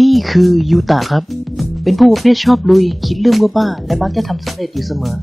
นี่คือยูตะครับ เป็นผู้ประเภทชอบลุย คิดเรื่องบ้าๆและมักจะทำสำเร็จอยู่เสมอ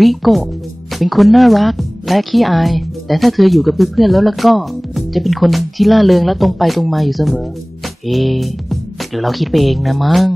ริโกะเป็นคนน่ารักและขี้อาย แต่ถ้าเธออยู่กับเพื่อนๆแล้วแล้วก็ จะเป็นคนที่ล่าเริงและตรงไปตรงมาอยู่เสมอ เอะหรือเราคิดไปเองนะมั้ง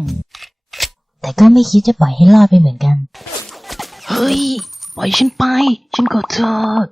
แต่ก็ไม่คิดจะปล่อยให้รอดไปเหมือนกัน เฮ้ย ปล่อยฉันไป ฉันขอโทษ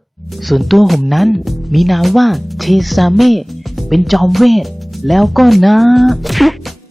ส่วนตัวผมนั้นมีนามว่าเทซาเมะเป็นจอมเวท แล้วก็นะ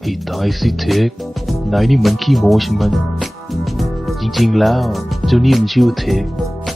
พี่ตายสิเทคนายนี่เหมือนขี้โม้ใช่ไหมจริงๆแล้ว เจ้านี่มันชื่อเทค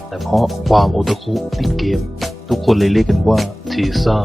แต่เพราะความโอตาคุติดเกม ทุกคนเลยเรียกกันว่าเทซ่า